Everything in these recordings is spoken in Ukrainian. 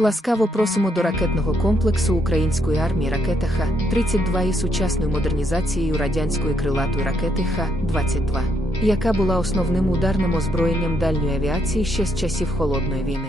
Ласкаво просимо до ракетного комплексу української армії ракета Х-32 із сучасною модернізацією радянської крилатої ракети Х-22, яка була основним ударним озброєнням дальньої авіації ще з часів Холодної війни.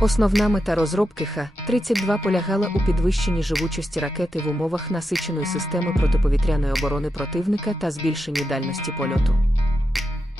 Основна мета розробки Х-32 полягала у підвищенні живучості ракети в умовах насиченої системи протиповітряної оборони противника та збільшенні дальності польоту.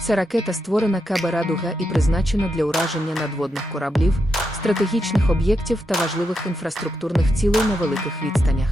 Ця ракета створена КБ «Радуга» і призначена для ураження надводних кораблів, стратегічних об'єктів та важливих інфраструктурних цілей на великих відстанях.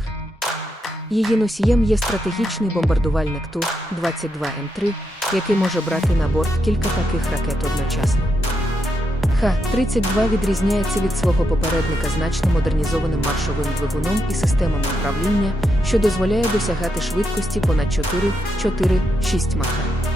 Її носієм є стратегічний бомбардувальник Ту-22М3, який може брати на борт кілька таких ракет одночасно. Х-32 відрізняється від свого попередника значно модернізованим маршовим двигуном і системами управління, що дозволяє досягати швидкості понад 4-4-6 маха.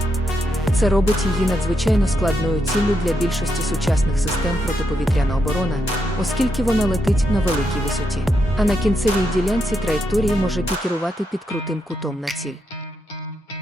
Це робить її надзвичайно складною ціллю для більшості сучасних систем протиповітряна оборона, оскільки вона летить на великій висоті, а на кінцевій ділянці траєкторії може пікірувати під крутим кутом на ціль.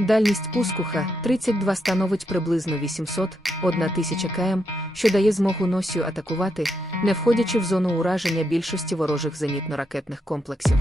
Дальність пуску Х-32 становить приблизно 800 1000 км, що дає змогу носію атакувати, не входячи в зону ураження більшості ворожих зенітно-ракетних комплексів.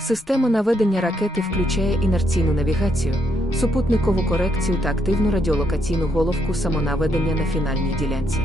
Система наведення ракети включає інерційну навігацію, супутникову корекцію та активну радіолокаційну головку самонаведення на фінальній ділянці.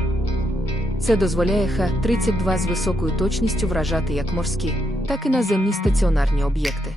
Це дозволяє Х-32 з високою точністю вражати як морські, так і наземні стаціонарні об'єкти.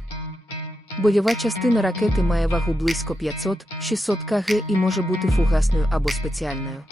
Бойова частина ракети має вагу близько 500-600 кг і може бути фугасною або спеціальною.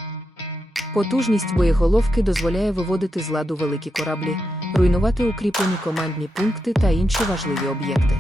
Потужність боєголовки дозволяє виводити з ладу великі кораблі, руйнувати укріплені командні пункти та інші важливі об'єкти.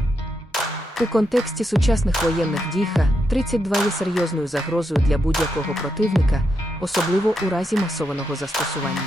У контексті сучасних воєнних дій Х-32 є серйозною загрозою для будь-якого противника, особливо у разі масованого застосування.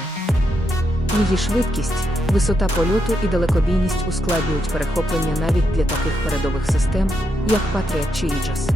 Її швидкість, висота польоту і далекобійність ускладнюють перехоплення навіть для таких передових систем, як Patriot чи Aegis.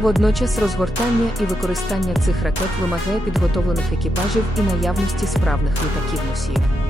Водночас розгортання і використання цих ракет вимагає підготовлених екіпажів і наявності справних літаків носіїв.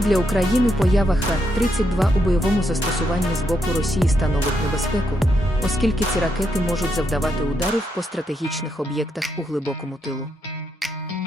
Для України поява Х-32 у бойовому застосуванні з боку Росії становить небезпеку, оскільки ці ракети можуть завдавати ударів по стратегічних об'єктах у глибокому тилу.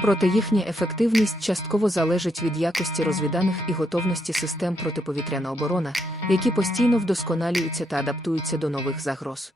Проте їхня ефективність частково залежить від якості розвіданих і готовності систем протиповітряна оборона, які постійно вдосконалюються та адаптуються до нових загроз.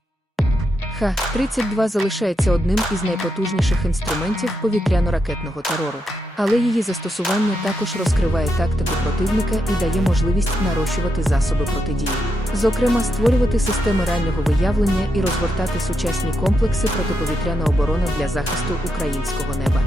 Х-32 залишається одним із найпотужніших інструментів повітряно-ракетного терору, але її застосування також розкриває тактику противника і дає можливість нарощувати засоби протидії, зокрема створювати системи раннього виявлення і розгортати сучасні комплекси протиповітряна оборона для захисту українського неба.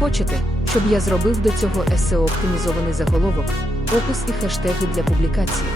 Хочете, щоб я зробив до цього SEO оптимізований заголовок, опис і хештеги для публікації?